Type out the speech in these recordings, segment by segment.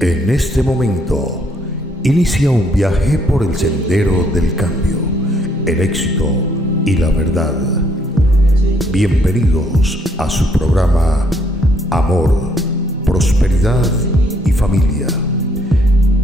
En este momento, inicia un viaje por el sendero del cambio, el éxito y la verdad. Bienvenidos a su programa Amor, Prosperidad y Familia,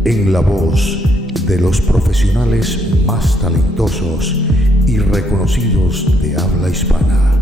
en la voz de los profesionales más talentosos y reconocidos de habla hispana,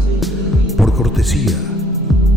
por cortesía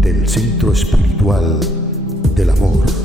del Centro Espiritual del Amor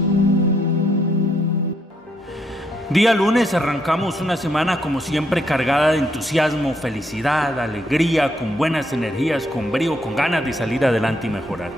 Día lunes arrancamos una semana como siempre cargada de entusiasmo, felicidad, alegría, con buenas energías, con brío, con ganas de salir adelante y mejorar.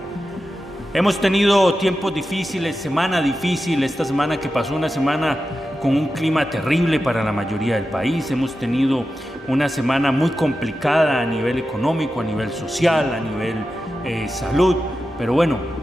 Hemos tenido tiempos difíciles, semana difícil, esta semana que pasó una semana con un clima terrible para la mayoría del país, hemos tenido una semana muy complicada a nivel económico, a nivel social, a nivel eh, salud, pero bueno,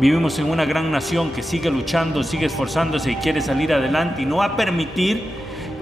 Vivimos en una gran nación que sigue luchando, sigue esforzándose y quiere salir adelante y no va a permitir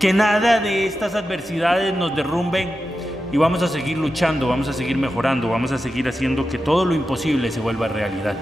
que nada de estas adversidades nos derrumben y vamos a seguir luchando, vamos a seguir mejorando, vamos a seguir haciendo que todo lo imposible se vuelva realidad.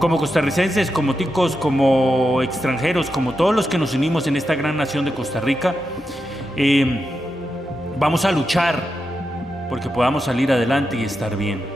Como costarricenses, como ticos, como extranjeros, como todos los que nos unimos en esta gran nación de Costa Rica, eh, vamos a luchar porque podamos salir adelante y estar bien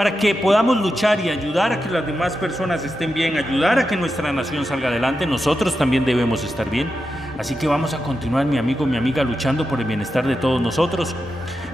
para que podamos luchar y ayudar a que las demás personas estén bien, ayudar a que nuestra nación salga adelante, nosotros también debemos estar bien. Así que vamos a continuar, mi amigo, mi amiga, luchando por el bienestar de todos nosotros.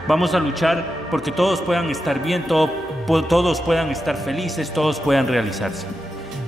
Vamos a luchar porque todos puedan estar bien, todos puedan estar felices, todos puedan realizarse.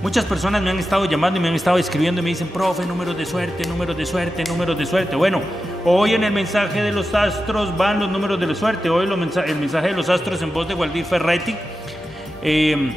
Muchas personas me han estado llamando y me han estado escribiendo y me dicen, profe, números de suerte, números de suerte, números de suerte. Bueno, Hoy en el mensaje de los astros van los números de la suerte. Hoy el mensaje de los astros en voz de Waldir Ferretti. Em,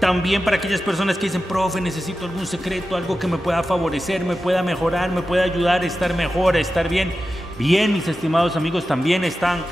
también para aquellas personas que dicen, profe, necesito algún secreto, algo que me pueda favorecer, me pueda mejorar, me pueda ayudar a estar mejor, a estar bien. Bien, mis estimados amigos, también están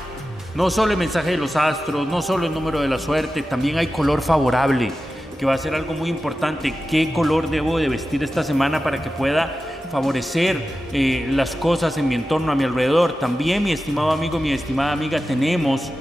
no solo el mensaje de los astros, no solo el número de la suerte, también hay color favorable, que va a ser algo muy importante. ¿Qué color debo de vestir esta semana para que pueda favorecer eh, las cosas en mi entorno, a mi alrededor. También, mi estimado amigo, mi estimada amiga, tenemos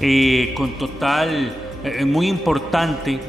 eh, con total, eh, muy importante,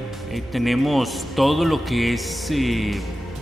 tenemos todo lo que es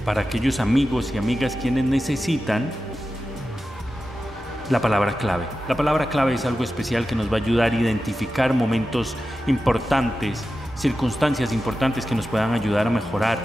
para aquellos amigos y amigas quienes necesitan la palabra clave. La palabra clave es algo especial que nos va a ayudar a identificar momentos importantes, circunstancias importantes que nos puedan ayudar a mejorar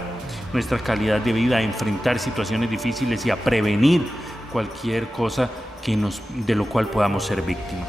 nuestra calidad de vida, a enfrentar situaciones difíciles y a prevenir cualquier cosa que nos, de lo cual podamos ser víctima.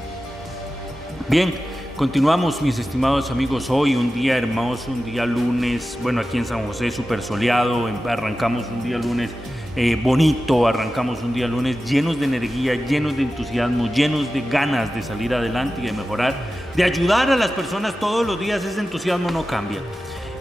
Bien, continuamos mis estimados amigos, hoy un día hermoso, un día lunes, bueno aquí en San José súper soleado, em, arrancamos un día lunes eh, bonito, arrancamos un día lunes llenos de energía, llenos de entusiasmo, llenos de ganas de salir adelante y de mejorar, de ayudar a las personas todos los días, ese entusiasmo no cambia.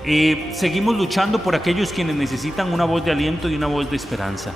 Eh, seguimos luchando por aquellos quienes necesitan una voz de aliento y una voz de esperanza.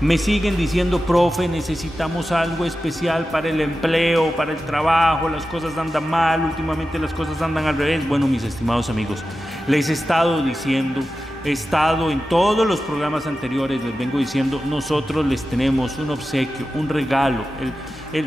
Me siguen diciendo, profe, necesitamos algo especial para el empleo, para el trabajo, las cosas andan mal, últimamente las cosas andan al revés. Bueno, mis estimados amigos, les he estado diciendo, he estado en todos los programas anteriores, les vengo diciendo, nosotros les tenemos un obsequio, un regalo.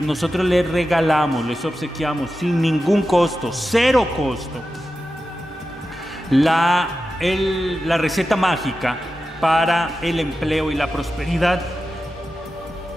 nosotros les regalamos, les obsequiamos sin ningún costo, cero costo la, la receta mágica para el empleo y la prosperidad.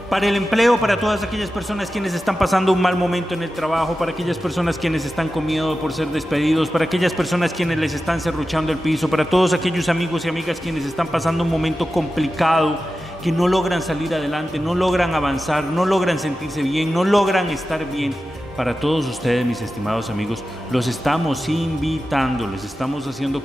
Para el empleo, para todas aquellas personas quienes están pasando un mal momento en el trabajo, para aquellas personas quienes están con miedo por ser despedidos, para aquellas personas quienes les están cerruchando el piso, para todos aquellos amigos y amigas quienes están pasando un momento complicado, que no logran salir adelante, no logran avanzar, no logran sentirse bien, no logran estar bien para todos ustedes, mis estimados amigos, los estamos invitando, les estamos haciendo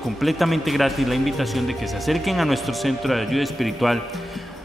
completamente gratis la invitación de que se acerquen a nuestro centro de ayuda espiritual.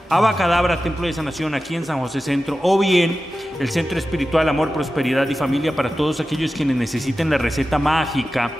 Abacadabra, Templo de Sanación, aquí en San José Centro, o bien el Centro Espiritual Amor, Prosperidad y Familia para todos aquellos quienes necesiten la receta mágica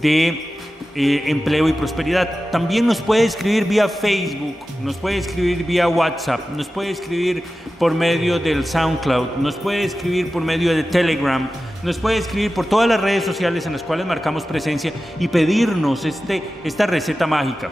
de eh, empleo y prosperidad. También nos puede escribir vía Facebook, nos puede escribir vía WhatsApp, nos puede escribir por medio del SoundCloud, nos puede escribir por medio de Telegram, nos puede escribir por todas las redes sociales en las cuales marcamos presencia y pedirnos este, esta receta mágica.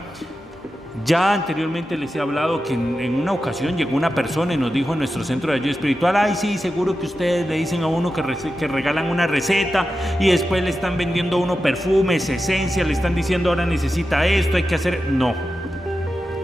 Ya anteriormente les he hablado que en, una ocasión llegó una persona y nos dijo en nuestro centro de ayuda espiritual, ay sí, seguro que ustedes le dicen a uno que, regalan una receta y después le están vendiendo a uno perfumes, esencia, le están diciendo ahora necesita esto, hay que hacer... No,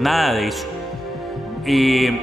nada de eso. Eh,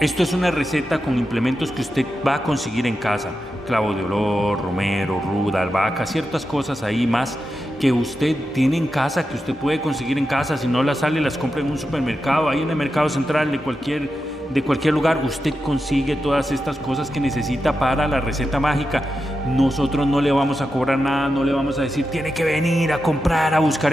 esto es una receta con implementos que usted va a conseguir en casa. Clavo de olor, romero, ruda, albahaca, ciertas cosas ahí más que usted tiene en casa, que usted puede conseguir en casa, si no las sale, las compra en un supermercado, ahí en el mercado central de cualquier, de cualquier lugar, usted consigue todas estas cosas que necesita para la receta mágica. Nosotros no le vamos a cobrar nada, no le vamos a decir, tiene que venir a comprar, a buscar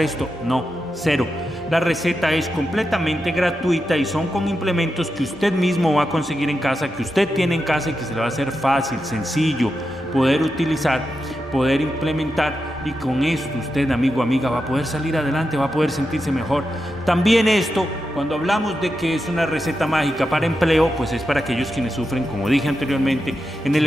esto. No, cero. La receta es completamente gratuita y son con implementos que usted mismo va a conseguir en casa, que usted tiene en casa y que se le va a hacer fácil, sencillo poder utilizar, poder implementar y con esto usted, amigo, amiga, va a poder salir adelante, va a poder sentirse mejor. También esto, cuando hablamos de que es una receta mágica para empleo, pues es para aquellos quienes sufren, como dije anteriormente, en el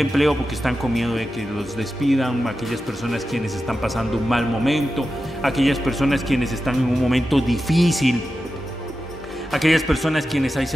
empleo porque están con miedo de que los despidan, aquellas personas quienes están pasando un mal momento, aquellas personas quienes están en un momento difícil aquellas personas quienes hay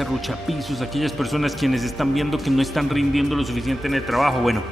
pisos, aquellas personas quienes están viendo que no están rindiendo lo suficiente en el trabajo. Bueno,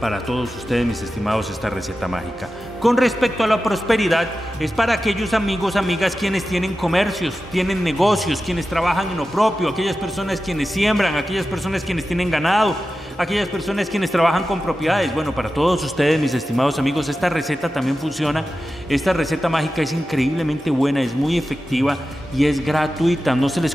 para todos ustedes, mis estimados, esta receta mágica. Con respecto a la prosperidad, es para aquellos amigos, amigas quienes tienen comercios, tienen negocios, quienes trabajan en lo propio, aquellas personas quienes siembran, aquellas personas quienes tienen ganado, aquellas personas quienes trabajan con propiedades. Bueno, para todos ustedes, mis estimados amigos, esta receta también funciona. Esta receta mágica es increíblemente buena, es muy efectiva y es gratuita. No se les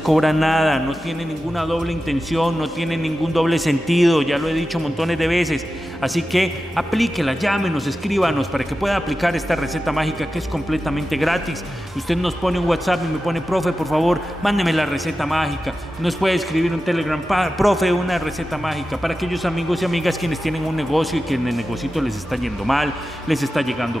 cobra nada, no tiene ninguna doble intención, no tiene ningún doble sentido. Ya lo he dicho montones de veces. Así que aplíquela, llámenos, escríbanos para que pueda aplicar esta receta mágica que es completamente gratis. Usted nos pone un WhatsApp y me pone, profe, por favor, mándeme la receta mágica. Nos puede escribir un Telegram, profe, una receta mágica para aquellos amigos y amigas quienes tienen un negocio y que en el negocio les está yendo mal, les está llegando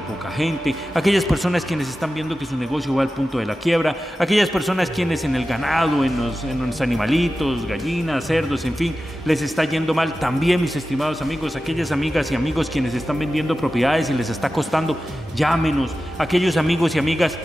poca gente, aquellas personas quienes están viendo que su negocio va al punto de la quiebra, aquellas personas quienes en el ganado, en los, en los animalitos, gallinas, cerdos, en fin, les está yendo mal. También, mis estimados amigos, aquellas amigas y amigos quienes están vendiendo propiedades y les está costando, llámenos. Aquellos amigos y amigas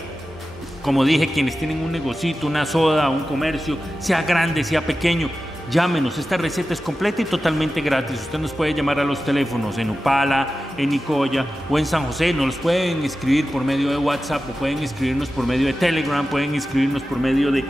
como dije, quienes tienen un negocito, una soda, un comercio, sea grande, sea pequeño, llámenos. Esta receta es completa y totalmente gratis. Usted nos puede llamar a los teléfonos en Upala, en Nicoya o en San José. Nos los pueden escribir por medio de WhatsApp o pueden escribirnos por medio de Telegram, pueden escribirnos por medio de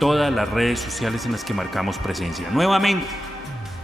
todas las redes sociales en las que marcamos presencia. Nuevamente,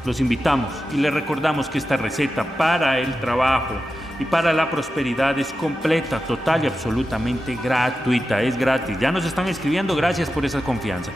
los invitamos y les recordamos que esta receta para el trabajo y para la prosperidad es completa, total y absolutamente gratuita, es gratis. Ya nos están escribiendo, gracias por esa confianza.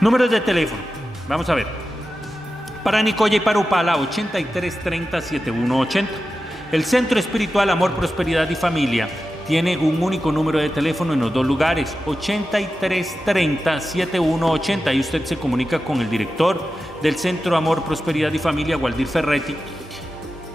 Números de teléfono, vamos a ver. Para Nicoya y para Upala, 8330 7180. El Centro Espiritual Amor, Prosperidad y Familia tiene un único número de teléfono en los dos lugares, 8330 7180 y usted se comunica con el director del Centro Amor, Prosperidad y Familia, Waldir Ferretti,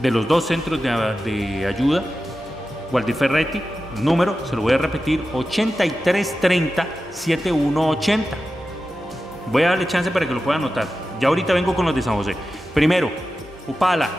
de los dos centros de, ayuda, Waldir Ferretti, número, se lo voy a repetir, 8330-7180. Voy a darle chance para que lo pueda anotar. Ya ahorita vengo con los de San José. Primero, Upala,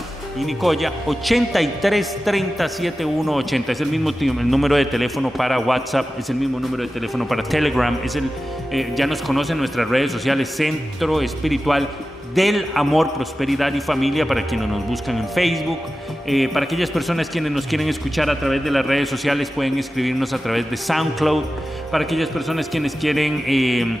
y Nicoya 83377180 es el mismo número de teléfono para WhatsApp es el mismo número de teléfono para Telegram es el eh, ya nos conocen nuestras redes sociales Centro Espiritual del Amor Prosperidad y Familia para quienes nos buscan en Facebook eh, para aquellas personas quienes nos quieren escuchar a través de las redes sociales pueden escribirnos a través de SoundCloud para aquellas personas quienes quieren eh,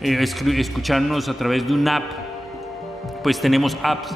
escucharnos a través de un app pues tenemos apps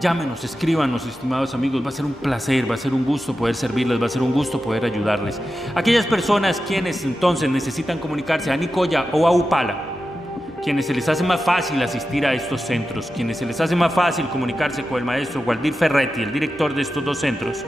Llámenos, escríbanos, estimados amigos. Va a ser un placer, va a ser un gusto poder servirles, va a ser un gusto poder ayudarles. Aquellas personas quienes entonces necesitan comunicarse a Nicoya o a Upala, quienes se les hace más fácil asistir a estos centros, quienes se les hace más fácil comunicarse con el maestro Waldir Ferretti, el director de estos dos centros,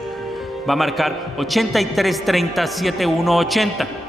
va a marcar 8330 7180.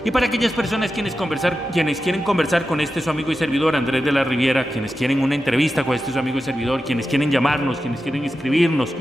8330 7180. Y para aquellas personas quienes, conversar, quienes quieren conversar con este su amigo y servidor Andrés de la Riviera, quienes quieren una entrevista con este su amigo y servidor, quienes quieren llamarnos, quienes quieren escribirnos,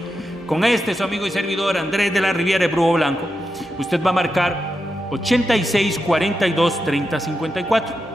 con este su amigo y servidor Andrés de la Riviera de Brujo Blanco, usted va a marcar 86 42 30 54.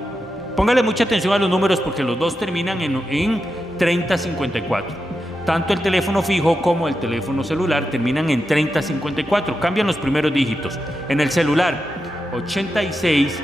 Póngale mucha atención a los números porque los dos terminan en, en 3054. Tanto el teléfono fijo como el teléfono celular terminan en 3054. Cambian los primeros dígitos. En el celular 86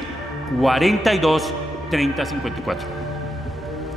42 3054.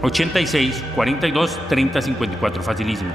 86 42 3054. Facilísimo.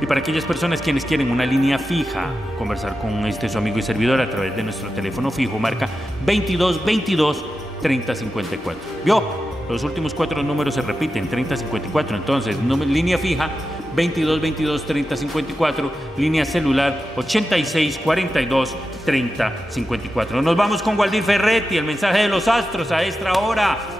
Y para aquellas personas quienes quieren una línea fija, conversar con este su amigo y servidor a través de nuestro teléfono fijo, marca 22 22 3054. ¿Vio? Los últimos cuatro números se repiten, 3054. Entonces, línea fija 22 22 30 54, línea celular 86 42 30 54. Nos vamos con Waldir Ferretti, el mensaje de los astros a esta hora.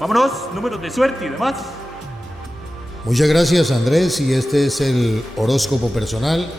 Vámonos, números de suerte y demás. Muchas gracias Andrés y este es el horóscopo personal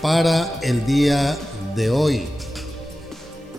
para el día de hoy.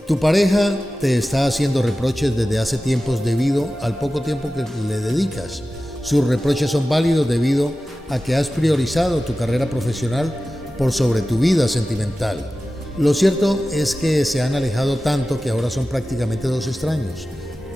Tu pareja te está haciendo reproches desde hace tiempos debido al poco tiempo que le dedicas. Sus reproches son válidos debido a que has priorizado tu carrera profesional por sobre tu vida sentimental. Lo cierto es que se han alejado tanto que ahora son prácticamente dos extraños.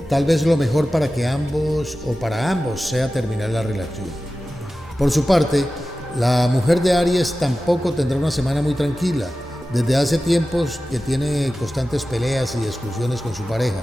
Tal vez lo mejor para que ambos o para ambos sea terminar la relación. Por su parte, la mujer de Aries tampoco tendrá una semana muy tranquila. Desde hace tiempos que tiene constantes peleas y discusiones con su pareja.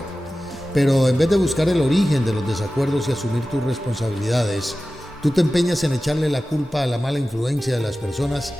Pero en vez de buscar el origen de los desacuerdos y asumir tus responsabilidades, tú te empeñas en echarle la culpa a la mala influencia de las personas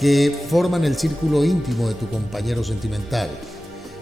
que forman el círculo íntimo de tu compañero sentimental.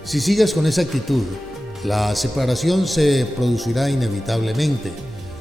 Si sigues con esa actitud, la separación se producirá inevitablemente.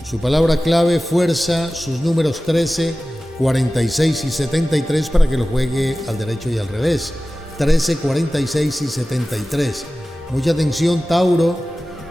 Su palabra clave, fuerza, sus números 13, 46 y 73 para que lo juegue al derecho y al revés. 13, 46 y 73. Mucha atención, Tauro.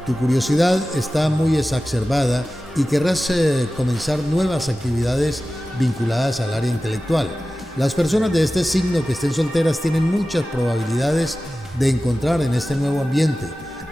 Tu curiosidad está muy exacerbada y querrás eh, comenzar nuevas actividades vinculadas al área intelectual. Las personas de este signo que estén solteras tienen muchas probabilidades de encontrar en este nuevo ambiente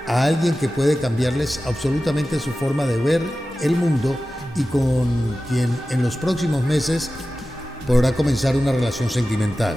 a alguien que puede cambiarles absolutamente su forma de ver el mundo y con quien en los próximos meses podrá comenzar una relación sentimental.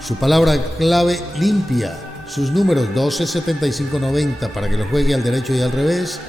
Su palabra clave limpia, sus números 12, 75, 90 para que lo juegue al derecho y al revés,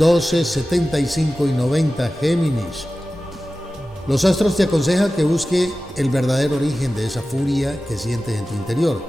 12, 75 y 90 Géminis. Los astros te aconsejan que busque el verdadero origen de esa furia que sientes en tu interior.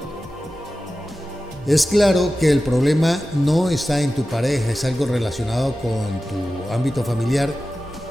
Es claro que el problema no está en tu pareja, es algo relacionado con tu ámbito familiar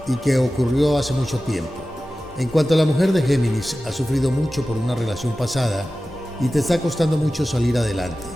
y que ocurrió hace mucho tiempo. En cuanto a la mujer de Géminis, ha sufrido mucho por una relación pasada y te está costando mucho salir adelante.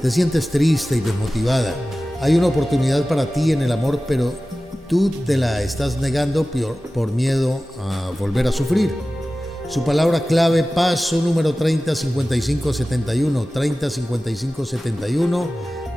Te sientes triste y desmotivada. Hay una oportunidad para ti en el amor, pero tú te la estás negando por, miedo a volver a sufrir. Su palabra clave, paso número 305571, 305571,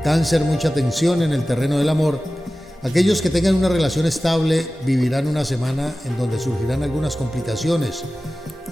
cáncer, mucha tensión en el terreno del amor. Aquellos que tengan una relación estable vivirán una semana en donde surgirán algunas complicaciones.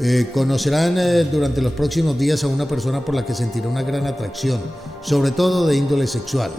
Eh, conocerán eh, durante los próximos días a una persona por la que sentirá una gran atracción, sobre todo de índole sexual.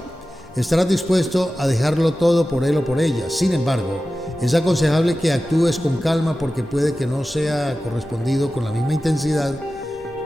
Estarás dispuesto a dejarlo todo por él o por ella. Sin embargo, es aconsejable que actúes con calma porque puede que no sea correspondido con la misma intensidad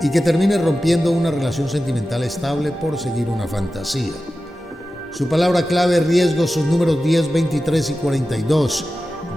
y que termine rompiendo una relación sentimental estable por seguir una fantasía. Su palabra clave, riesgo, sus números 10, 23 y 42.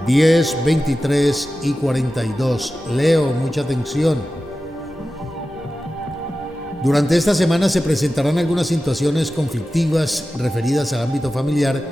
10, 23 y 42. Leo, mucha atención. Durante esta semana se presentarán algunas situaciones conflictivas referidas al ámbito familiar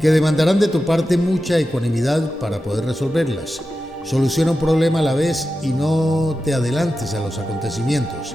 que demandarán de tu parte mucha ecuanimidad para poder resolverlas. Soluciona un problema a la vez y no te adelantes a los acontecimientos.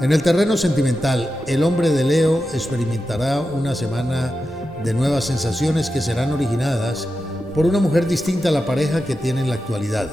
En el terreno sentimental, el hombre de Leo experimentará una semana de nuevas sensaciones que serán originadas por una mujer distinta a la pareja que tiene en la actualidad.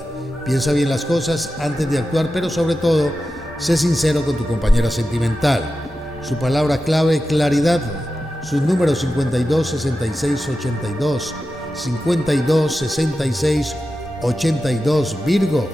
Piensa bien las cosas antes de actuar, pero sobre todo, sé sincero con tu compañera sentimental. Su palabra clave, claridad, sus números 52 66 82, 52 66 82, Virgo.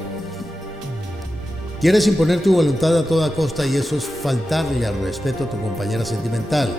Quieres imponer tu voluntad a toda costa y eso es faltarle al respeto a tu compañera sentimental.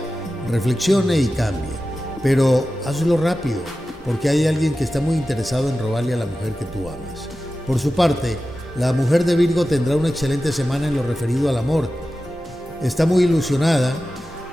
Reflexione y cambie, pero hazlo rápido, porque hay alguien que está muy interesado en robarle a la mujer que tú amas. Por su parte, la mujer de Virgo tendrá una excelente semana en lo referido al amor. Está muy ilusionada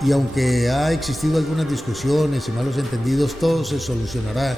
y aunque ha existido algunas discusiones y malos entendidos, todo se solucionará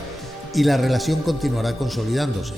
y la relación continuará consolidándose.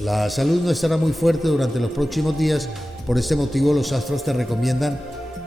La salud no estará muy fuerte durante los próximos días, por este motivo los astros te recomiendan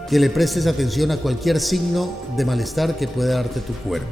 que le prestes atención a cualquier signo de malestar que pueda darte tu cuerpo.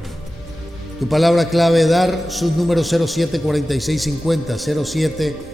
Tu palabra clave dar sus números 07 46 50 07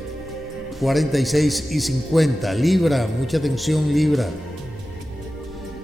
46 y 50. Libra, mucha atención Libra.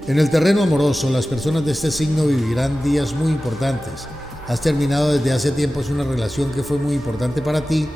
En el terreno amoroso, las personas de este signo vivirán días muy importantes. Has terminado desde hace tiempo una relación que fue muy importante para ti,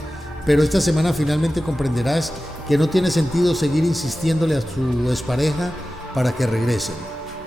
pero esta semana finalmente comprenderás que no tiene sentido seguir insistiéndole a tu expareja para que regresen.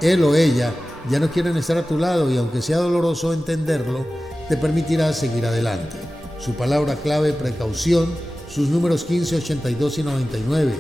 Él o ella ya no quieren estar a tu lado y aunque sea doloroso entenderlo, te permitirá seguir adelante. Su palabra clave, precaución, sus números 15, 82 y 99.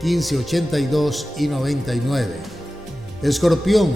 15, 82 y 99. Escorpión.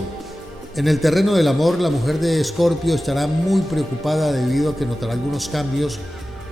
En el terreno del amor, la mujer de Escorpio estará muy preocupada debido a que notará algunos cambios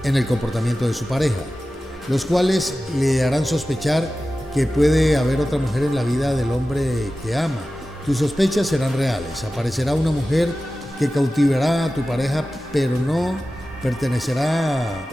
en el comportamiento de su pareja, los cuales le harán sospechar que puede haber otra mujer en la vida del hombre que ama. Tus sospechas serán reales. Aparecerá una mujer que cautivará a tu pareja, pero no pertenecerá,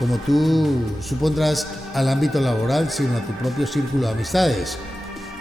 como tú supondrás, al ámbito laboral, sino a tu propio círculo de amistades.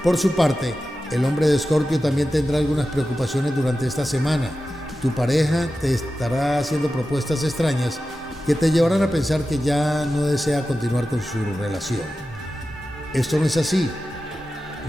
Por su parte, el hombre de Escorpio también tendrá algunas preocupaciones durante esta semana. Tu pareja te estará haciendo propuestas extrañas que te llevarán a pensar que ya no desea continuar con su relación. Esto no es así.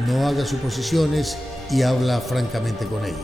No haga suposiciones y habla francamente con ella.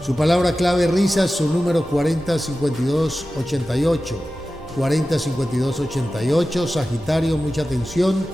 Su palabra clave risa, su número 405288. 405288, Sagitario, mucha atención.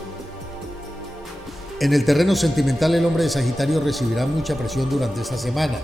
En el terreno sentimental el hombre de Sagitario recibirá mucha presión durante esta semana.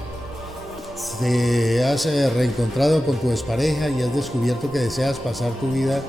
Te has eh, reencontrado con tu expareja y has descubierto que deseas pasar tu vida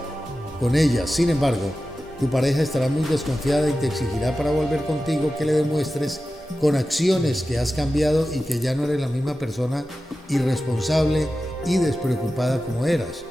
con ella. Sin embargo, tu pareja estará muy desconfiada y te exigirá para volver contigo que le demuestres con acciones que has cambiado y que ya no eres la misma persona irresponsable y despreocupada como eras.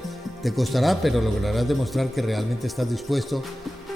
Te costará, pero lograrás demostrar que realmente estás dispuesto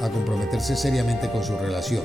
a comprometerse seriamente con su relación.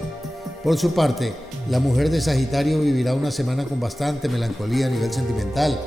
Por su parte, la mujer de Sagitario vivirá una semana con bastante melancolía a nivel sentimental.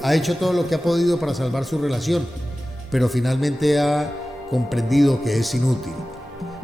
Ha hecho todo lo que ha podido para salvar su relación, pero finalmente ha comprendido que es inútil.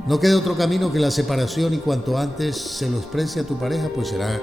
No queda otro camino que la separación y cuanto antes se lo exprese a tu pareja, pues será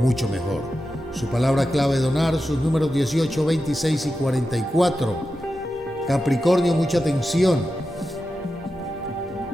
mucho mejor. Su palabra clave donar, sus números 18, 26 y 44. Capricornio, mucha atención.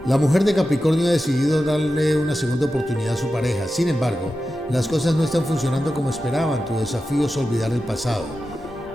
La mujer de Capricornio ha decidido darle una segunda oportunidad a su pareja. Sin embargo, las cosas no están funcionando como esperaban. Tu desafío es olvidar el pasado.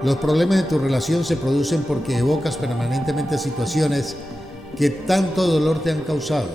Los problemas de tu relación se producen porque evocas permanentemente situaciones que tanto dolor te han causado.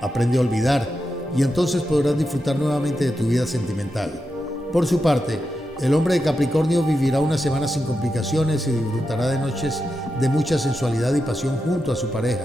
Aprende a olvidar y entonces podrás disfrutar nuevamente de tu vida sentimental. Por su parte, el hombre de Capricornio vivirá una semana sin complicaciones y disfrutará de noches de mucha sensualidad y pasión junto a su pareja.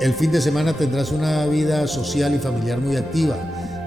El fin de semana tendrás una vida social y familiar muy activa.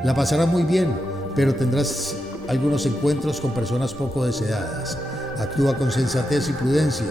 La pasarás muy bien, pero tendrás algunos encuentros con personas poco deseadas. Actúa con sensatez y prudencia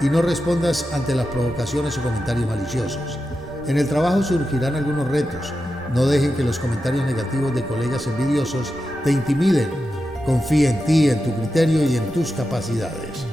y no respondas ante las provocaciones o comentarios maliciosos. En el trabajo surgirán algunos retos. No dejen que los comentarios negativos de colegas envidiosos te intimiden. Confía en ti, en tu criterio y en tus capacidades.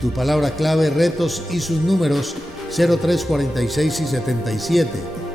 Tu palabra clave, retos y sus números 0346 y 77.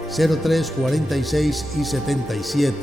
0346 y 77.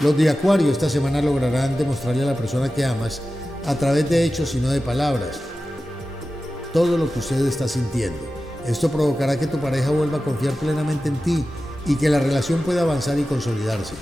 Los de Acuario esta semana lograrán demostrarle a la persona que amas a través de hechos y no de palabras todo lo que usted está sintiendo. Esto provocará que tu pareja vuelva a confiar plenamente en ti y que la relación pueda avanzar y consolidarse.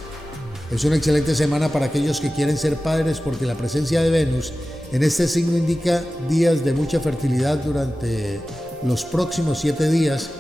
Es una excelente semana para aquellos que quieren ser padres porque la presencia de Venus en este signo indica días de mucha fertilidad durante los próximos siete días.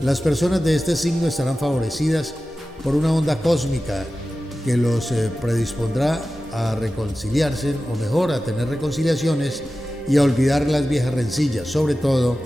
Las personas de este signo estarán favorecidas por una onda cósmica que los eh, predispondrá a reconciliarse o mejor a tener reconciliaciones y a olvidar las viejas rencillas, sobre todo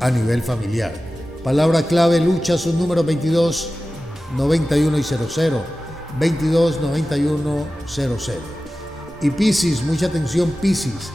a nivel familiar. Palabra clave, lucha, su número 22, 91 y 00. 22 91 00. Y Piscis, mucha atención Piscis.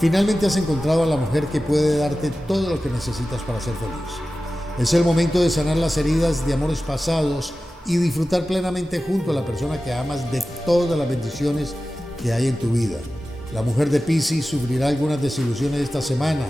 Finalmente has encontrado a la mujer que puede darte todo lo que necesitas para ser feliz. Es el momento de sanar las heridas de amores pasados y disfrutar plenamente junto a la persona que amas de todas las bendiciones que hay en tu vida. La mujer de Pisces sufrirá algunas desilusiones esta semana.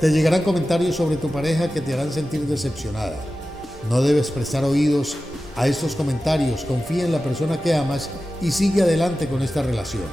Te llegarán comentarios sobre tu pareja que te harán sentir decepcionada. No debes prestar oídos a estos comentarios, confía en la persona que amas y sigue adelante con esta relación,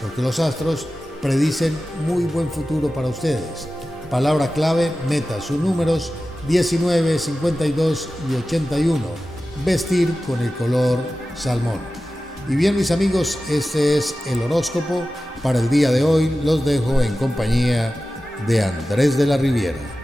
porque los astros predicen muy buen futuro para ustedes. Palabra clave, meta, sus números 19, 52 y 81. Vestir con el color salmón. Y bien mis amigos, este es el horóscopo para el día de hoy. Los dejo en compañía de Andrés de la Riviera.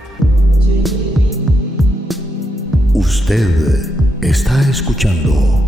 Usted está escuchando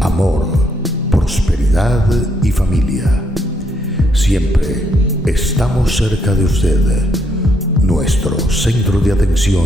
Amor, Prosperidad y Familia. Siempre estamos cerca de usted. Nuestro centro de atención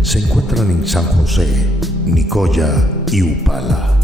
se encuentra en San José, Nicoya y Upala.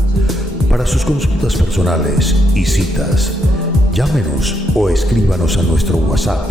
Para sus consultas personales y citas, llámenos o escríbanos a nuestro WhatsApp,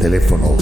teléfono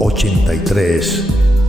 83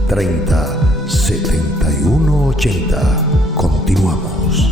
30 71 80. Continuamos.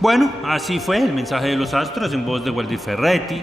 Bueno, así fue el mensaje de los astros en voz de Waldir Ferretti.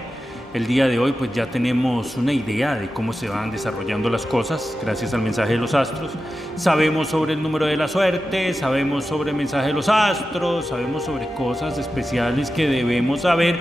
El día de hoy pues ya tenemos una idea de cómo se van desarrollando las cosas gracias al mensaje de los astros. Sabemos sobre el número de la suerte, sabemos sobre el mensaje de los astros, sabemos sobre cosas especiales que debemos saber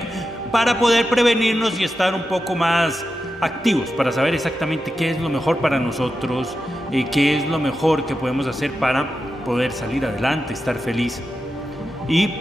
para poder prevenirnos y estar un poco más activos, para saber exactamente qué es lo mejor para nosotros, eh, qué es lo mejor que podemos hacer para poder salir adelante, estar feliz. Y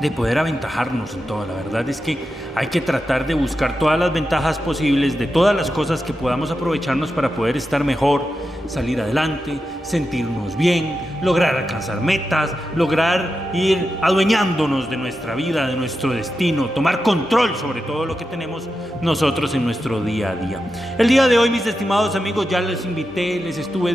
de poder aventajarnos en todo. La verdad es que hay que tratar de buscar todas las ventajas posibles de todas las cosas que podamos aprovecharnos para poder estar mejor, salir adelante, sentirnos bien, lograr alcanzar metas, lograr ir adueñándonos de nuestra vida, de nuestro destino, tomar control sobre todo lo que tenemos nosotros en nuestro día a día. El día de hoy, mis estimados amigos, ya les invité, les estuve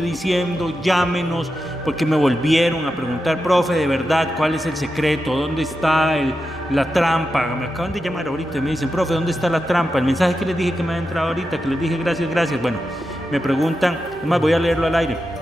diciendo, llámenos, porque me volvieron a preguntar, profe, de verdad, ¿cuál es el secreto? ¿Dónde está la trampa? Me acaban de llamar ahorita y me dicen, profe, ¿dónde está la trampa? El mensaje que les dije que me ha entrado ahorita, que les dije gracias, gracias. Bueno, me preguntan, además voy a leerlo al aire.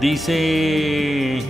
Dice,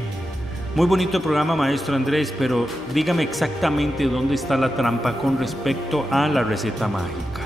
muy bonito programa, maestro Andrés, pero dígame exactamente dónde está la trampa con respecto a la receta mágica.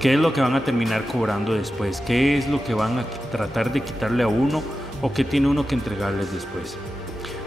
¿Qué es lo que van a terminar cobrando después? ¿Qué es lo que van a tratar de quitarle a uno o qué tiene uno que entregarles después?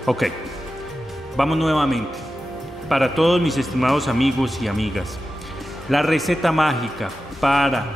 Ok, vamos nuevamente. Para todos mis estimados amigos y amigas, la receta mágica para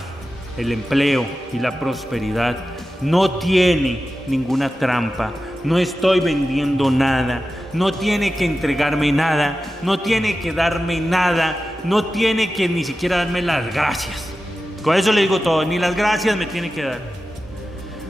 el empleo y la prosperidad no tiene ninguna trampa, no estoy vendiendo nada, no tiene que entregarme nada, no tiene que darme nada, no tiene que ni siquiera darme las gracias. Con eso le digo todo, ni las gracias me tiene que dar.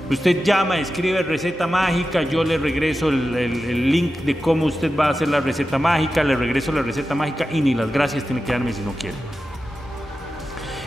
Usted llama, escribe receta mágica, yo le regreso el, link de cómo usted va a hacer la receta mágica, le regreso la receta mágica y ni las gracias tiene que darme si no quiere.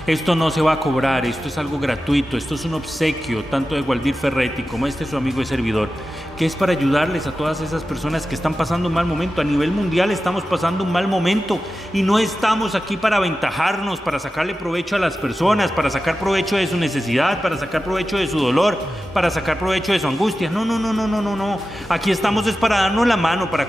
Esto no se va a cobrar, esto es algo gratuito, esto es un obsequio tanto de Waldir Ferretti como este su amigo y servidor, que es para ayudarles a todas esas personas que están pasando un mal momento. A nivel mundial estamos pasando un mal momento y no estamos aquí para aventajarnos, para sacarle provecho a las personas, para sacar provecho de su necesidad, para sacar provecho de su dolor, para sacar provecho de su angustia. No, no, no, no, no, no, no. Aquí estamos es para darnos la mano, para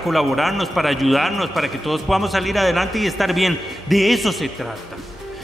colaborarnos, para ayudarnos, para que todos podamos salir adelante y estar bien. De eso se trata.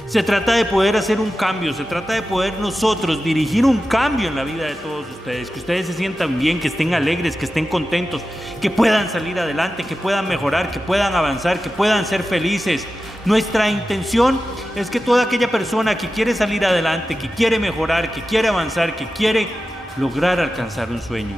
Se trata de poder hacer un cambio, se trata de poder nosotros dirigir un cambio en la vida de todos ustedes, que ustedes se sientan bien, que estén alegres, que estén contentos, que puedan salir adelante, que puedan mejorar, que puedan avanzar, que puedan ser felices. Nuestra intención es que toda aquella persona que quiere salir adelante, que quiere mejorar, que quiere avanzar, que quiere lograr alcanzar un sueño,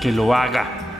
que lo haga,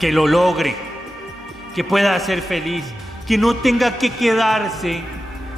que lo logre, que pueda ser feliz, que no tenga que quedarse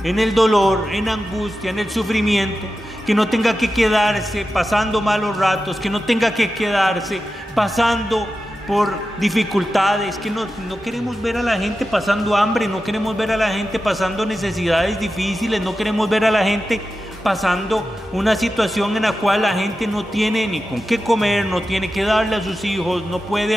en el dolor, en angustia, en el sufrimiento, que no tenga que quedarse pasando malos ratos, que no tenga que quedarse pasando por dificultades, que no, no, queremos ver a la gente pasando hambre, no queremos ver a la gente pasando necesidades difíciles, no queremos ver a la gente pasando una situación en la cual la gente no tiene ni con qué comer, no tiene que darle a sus hijos, no puede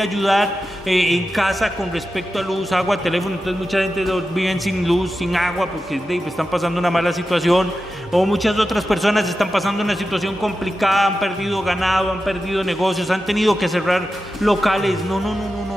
ayudar eh, en casa con respecto a luz, agua, teléfono. Entonces mucha gente vive sin luz, sin agua, porque están pasando una mala situación. O muchas otras personas están pasando una situación complicada, han perdido ganado, han perdido negocios, han tenido que cerrar locales. No, no, no, no.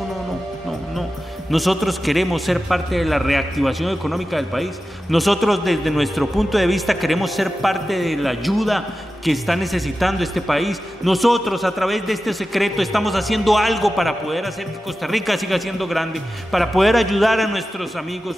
Nosotros queremos ser parte de la reactivación económica del país. Nosotros desde nuestro punto de vista queremos ser parte de la ayuda que está necesitando este país. Nosotros a través de este secreto estamos haciendo algo para poder hacer que Costa Rica siga siendo grande, para poder ayudar a nuestros amigos,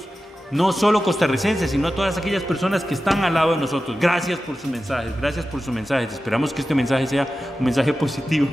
no solo costarricenses, sino a todas aquellas personas que están al lado de nosotros. Gracias por sus mensajes, gracias por sus mensajes. Esperamos que este mensaje sea un mensaje positivo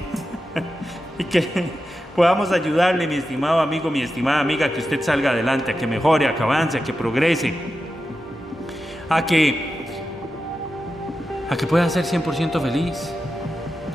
y que podamos ayudarle, mi estimado amigo, mi estimada amiga, a que usted salga adelante, a que mejore, a que avance, a que progrese, a que, a que pueda ser 100% feliz,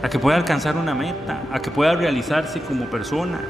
a que pueda alcanzar una meta, a que pueda realizarse como persona.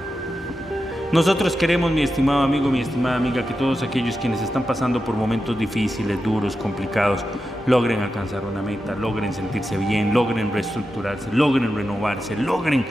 Nosotros queremos, mi estimado amigo, mi estimada amiga, que todos aquellos quienes están pasando por momentos difíciles, duros, complicados, logren alcanzar una meta, logren sentirse bien, logren reestructurarse, logren renovarse, logren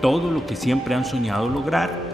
todo lo que siempre han soñado lograr.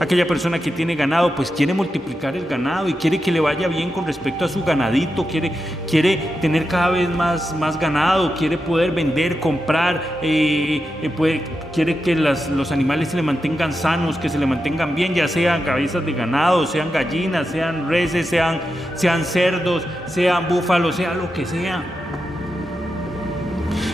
Aquella persona que tiene ganado, pues quiere multiplicar el ganado y quiere que le vaya bien con respecto a su ganadito, quiere, quiere tener cada vez más, más ganado, quiere poder vender, comprar, eh, eh, quiere que los animales se le mantengan sanos, que se le mantengan bien, ya sean cabezas de ganado, sean gallinas, sean reses, sean, sean cerdos, sean búfalos, sea lo que sea.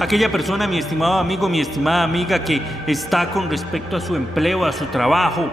Aquella persona, mi estimado amigo, mi estimada amiga, que está con respecto a su empleo, a su trabajo,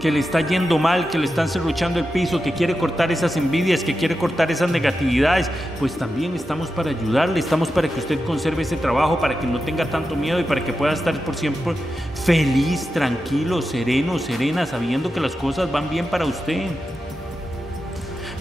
que le está yendo mal, que le están cerruchando el piso, que quiere cortar esas envidias, que quiere cortar esas negatividades, pues también estamos para ayudarle, estamos para que usted conserve ese trabajo, para que no tenga tanto miedo y para que pueda estar por siempre feliz, tranquilo, sereno, serena, sabiendo que las cosas van bien para usted.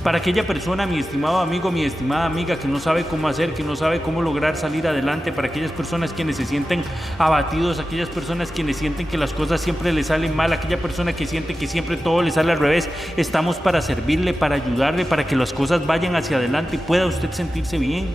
Para aquella persona, mi estimado amigo, mi estimada amiga, que no sabe cómo hacer, que no sabe cómo lograr salir adelante, para aquellas personas quienes se sienten abatidos, aquellas personas quienes sienten que las cosas siempre le salen mal, aquella persona que siente que siempre todo le sale al revés, estamos para servirle, para ayudarle, para que las cosas vayan hacia adelante y pueda usted sentirse bien.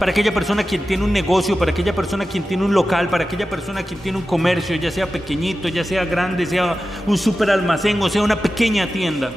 Para aquella persona quien tiene un negocio, para aquella persona quien tiene un local, para aquella persona quien tiene un comercio, ya sea pequeñito, ya sea grande, sea un super almacén o sea una pequeña tienda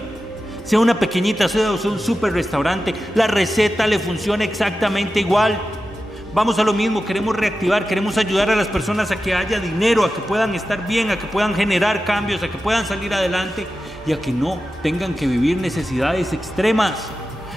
sea una pequeñita sea un super restaurante, la receta le funciona exactamente igual. Vamos a lo mismo, queremos reactivar, queremos ayudar a las personas a que haya dinero, a que puedan estar bien, a que puedan generar cambios, a que puedan salir adelante y a que no tengan que vivir necesidades extremas,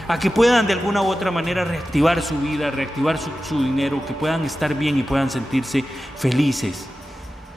a que puedan de alguna u otra manera reactivar su vida, reactivar su, su dinero, que puedan estar bien y puedan sentirse felices,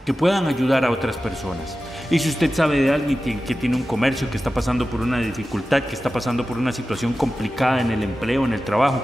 que puedan ayudar a otras personas. Y si usted sabe de alguien que tiene un comercio, que está pasando por una dificultad, que está pasando por una situación complicada en el empleo, en el trabajo,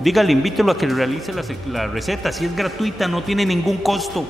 dígale, invítelo a que realice la, la receta. Si es gratuita, no tiene ningún costo.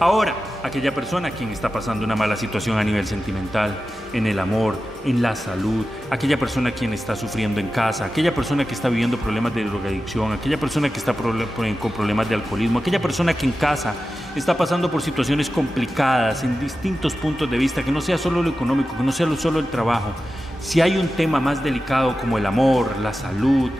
Ahora, aquella persona quien está pasando una mala situación a nivel sentimental, en el amor, en la salud, aquella persona quien está sufriendo en casa, aquella persona que está viviendo problemas de drogadicción, aquella persona que está con problemas de alcoholismo, aquella persona que en casa está pasando por situaciones complicadas en distintos puntos de vista, que no sea solo lo económico, que no sea solo el trabajo. Si hay un tema más delicado como el amor, la salud,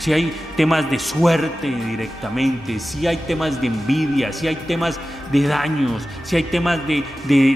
si hay temas de suerte directamente, si hay temas de envidia, si hay temas de daños, si hay temas de,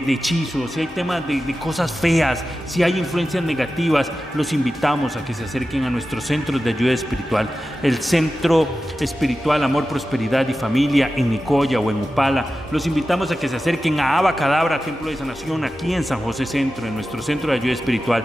hechizos, si hay temas de, de, cosas feas, si hay influencias negativas, los invitamos a que se acerquen a nuestros centros de ayuda espiritual. El Centro Espiritual Amor, Prosperidad y Familia en Nicoya o en Upala. Los invitamos a que se acerquen a Abacadabra, Templo de Sanación, aquí en San José Centro, en nuestro centro de ayuda espiritual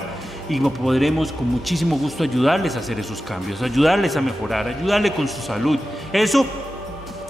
y podremos con muchísimo gusto ayudarles a hacer esos cambios, ayudarles a mejorar, ayudarle con su salud. Eso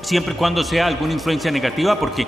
siempre y cuando sea alguna influencia negativa, porque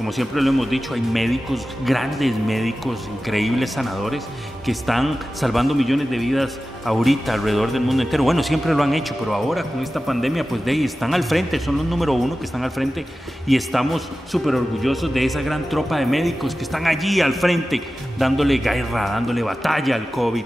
como siempre lo hemos dicho, hay médicos, grandes médicos, increíbles sanadores, que están salvando millones de vidas ahorita alrededor del mundo entero. Bueno, siempre lo han hecho, pero ahora con esta pandemia, pues de ahí están al frente, son los número uno que están al frente y estamos súper orgullosos de esa gran tropa de médicos que están allí al frente, dándole guerra, dándole batalla al COVID.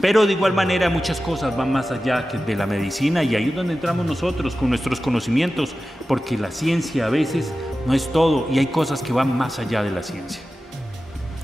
Pero de igual manera muchas cosas van más allá que de la medicina y ahí es donde entramos nosotros con nuestros conocimientos, porque la ciencia a veces no es todo y hay cosas que van más allá de la ciencia.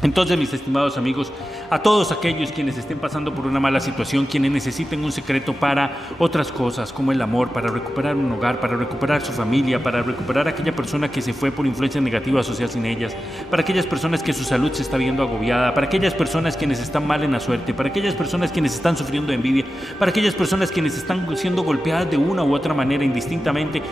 Entonces, mis estimados amigos, a todos aquellos quienes estén pasando por una mala situación, quienes necesiten un secreto para otras cosas, como el amor, para recuperar un hogar, para recuperar su familia, para recuperar a aquella persona que se fue por influencia negativa social sin ellas, para aquellas personas que su salud se está viendo agobiada, para aquellas personas quienes están mal en la suerte, para aquellas personas quienes están sufriendo envidia, para aquellas personas quienes están siendo golpeadas de una u otra manera indistintamente,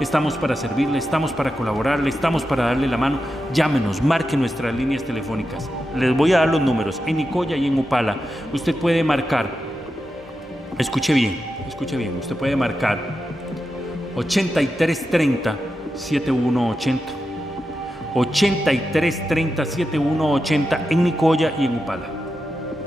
estamos para servirle, estamos para colaborarle, estamos para darle la mano. Llámenos, marque nuestras líneas telefónicas. Les voy a dar los números. En Nicoya y en Upala, usted puede marcar, escuche bien, escuche bien, usted puede marcar 8330 7180. 8330 7180 en Nicoya y en Upala.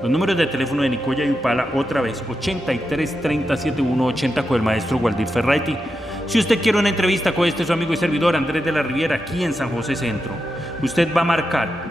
Los números de teléfono de Nicoya y Upala, otra vez, 8330 7180 con el maestro Waldir Ferretti. Si usted quiere una entrevista con este su amigo y servidor Andrés de la Riviera aquí en San José Centro, usted va a marcar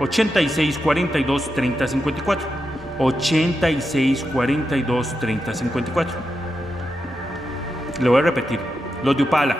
86 42 30 54. 86 42 30 54. Le voy a repetir. Los de Upala.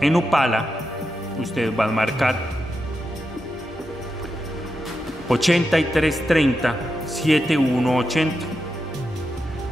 En Upala, usted va a marcar 83 30 7180.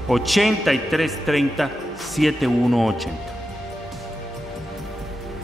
83 30 7180.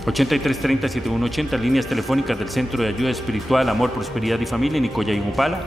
8330-7180, líneas telefónicas del Centro de Ayuda Espiritual, Amor, Prosperidad y Familia, Nicoya y Upala.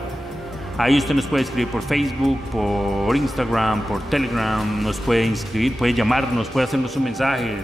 Ahí usted nos puede escribir por Facebook, por Instagram, por Telegram, nos puede inscribir, puede llamarnos, puede hacernos un mensaje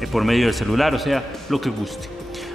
eh, por medio del celular, o sea, lo que guste.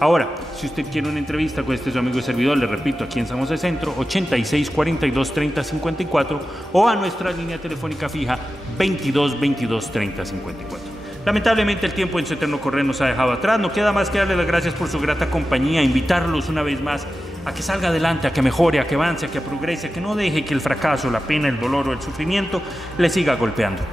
Ahora, si usted quiere una entrevista con este su amigo y servidor, le repito, aquí en San José Centro, 86 42 30 54 o a nuestra línea telefónica fija 22 22 30 54. Lamentablemente el tiempo en su eterno correr nos ha dejado atrás. No queda más que darle las gracias por su grata compañía, invitarlos una vez más a que salga adelante, a que mejore, a que avance, a que progrese, a que no deje que el fracaso, la pena, el dolor o el sufrimiento le siga golpeando.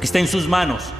Está en sus manos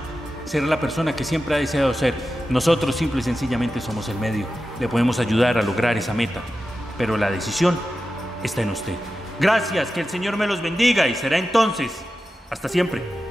ser la persona que siempre ha deseado ser. Nosotros simple y sencillamente somos el medio. Le podemos ayudar a lograr esa meta, pero la decisión está en usted. Gracias, que el Señor me los bendiga y será entonces. Hasta siempre.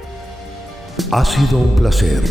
Ha sido un placer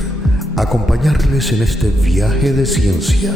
acompañarles en este viaje de ciencia,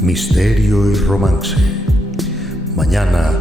misterio y romance. Mañana,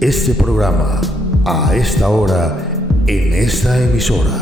este programa, a esta hora, en esta emisora,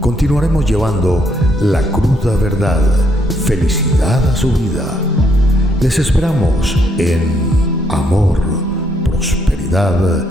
continuaremos llevando la cruda verdad, felicidad a su vida. Les esperamos en amor, prosperidad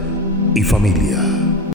y familia.